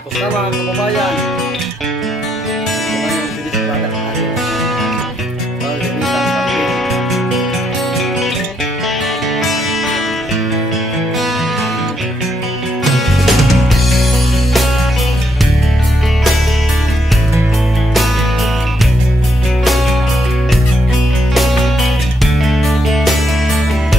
Tapos na mga kababayan.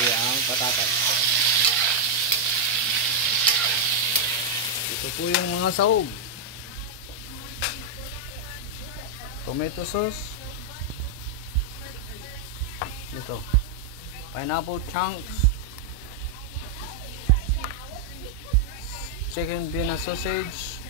Konti ang patatas. Ito po yung mga sahog. Tomato sauce. Ito. Pineapple chunks. Chicken Vienna sausage.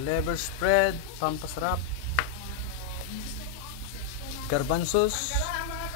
Liver spread, pampasarap. Garbanzos,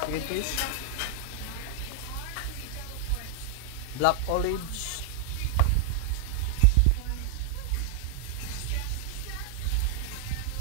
chicken fish. Black olives.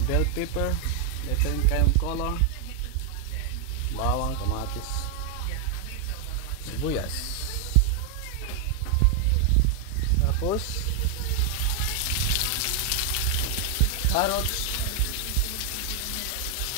Bell pepper, different kind of color. Bawang, kamatis. Sibuyas. Tapos, carrots.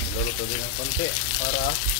Niluluto din ng konti para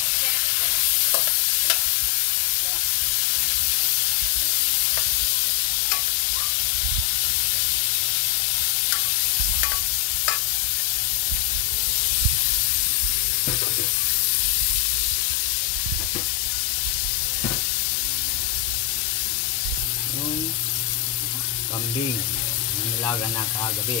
kambing na nilaga na kagabi.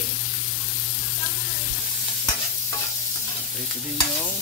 Ito din yung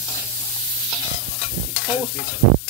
toast.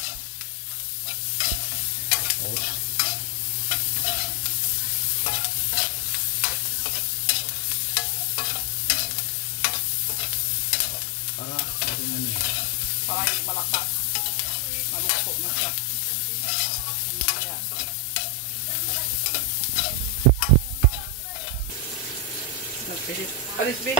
Nagpilit. Alis, B.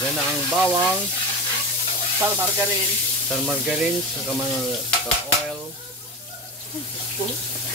Yan na ang bawang, Sal margarine. sa margarine, sa mga oil,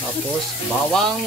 tapos bawang,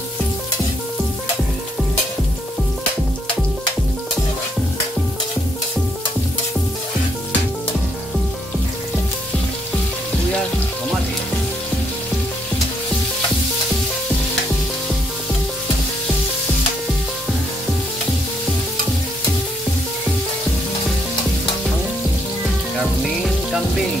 Garmin kambing.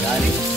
Dari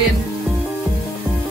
Green.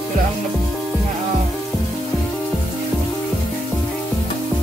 Sila ang na, na ah,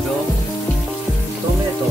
Do. Tomato.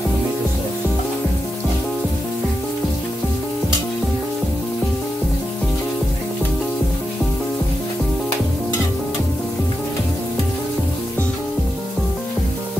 Tomato sauce.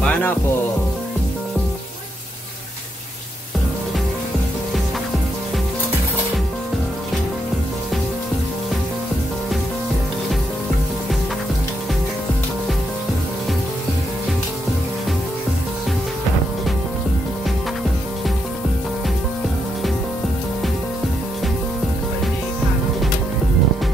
Pineapple.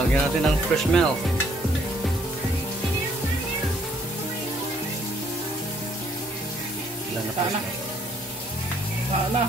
Lagyan natin ng fresh milk. Ilan na fresh milk? sana.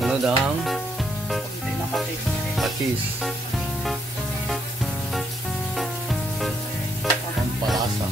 Sunod ang patis. Ang palasa.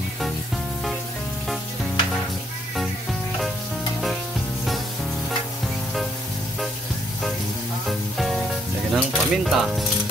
Lagyan ng paminta. Pepper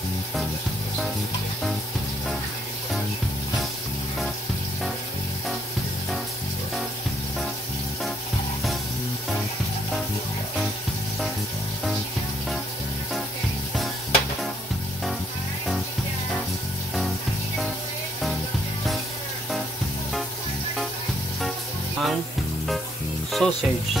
sausage.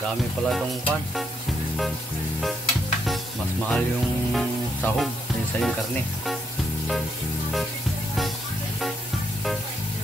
Dami pala itong pan. Mas mahal yung sahog kaysa yung karne.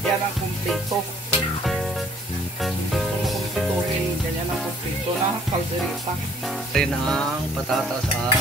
Yan ang kumpleto. Kung kumpletuhin, ganyan ang kumpleto na kaldereta. Rin ang patatas at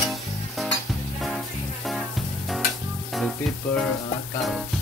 bell pepper at carrots.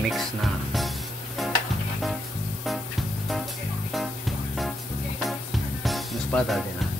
I-mix na. Espada din ah.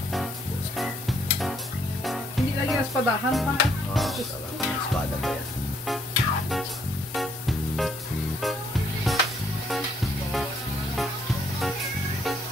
Hindi lagi ang espadahan pa. Oo, talaga. Pa yan.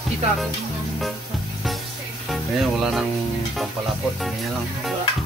Kita ko. Ngayon, wala nang pampalapot. Ganyan lang. Wala.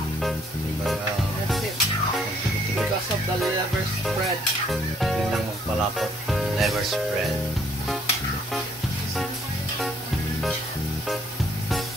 Lang magpalapot. Liver spread.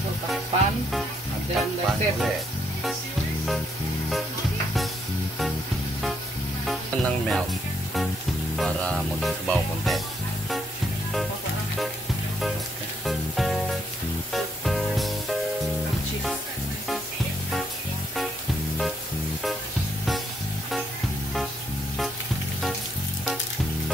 So, takpan. At Then, takpan that's it. ulit. ng milk para magsabaw konti. Cheese.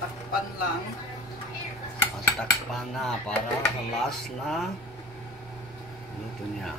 Takpan lang. At takpan na para sa last na luto niya.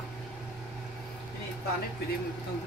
Ini tanip, pwede mo itong